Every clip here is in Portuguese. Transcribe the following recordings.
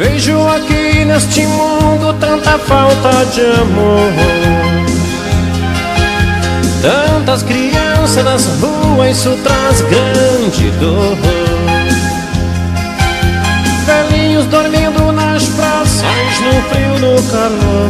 Vejo aqui neste mundo tanta falta de amor. Tantas crianças nas ruas, isso traz grande dor. Velhinhos dormindo nas praças, no frio, no calor.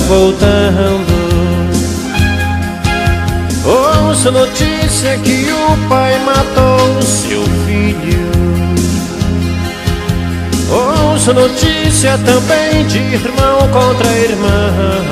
Voltando. Ouço notícia que o pai matou seu filho. Ouço notícia também de irmão contra irmão.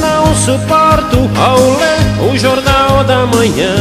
Não suporto ao ler o jornal da manhã.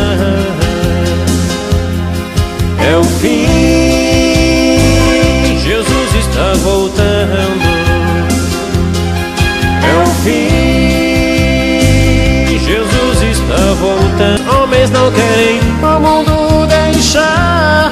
É o fim, Homens não querem o mundo deixar,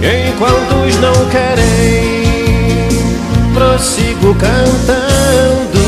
enquanto não querem, prossigo cantando.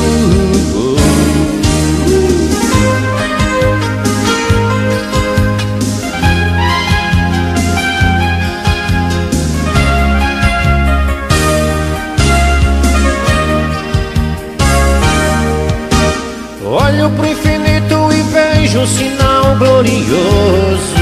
Olho pro infinito e vejo um sinal glorioso.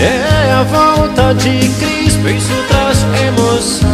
É a volta de Cristo, isso traz emoção.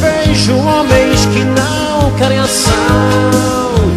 Vejo homens que não querem a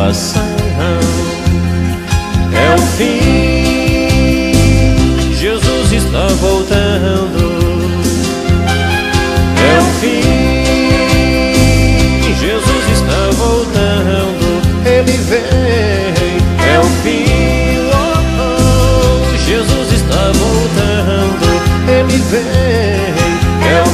salvação. é o fim.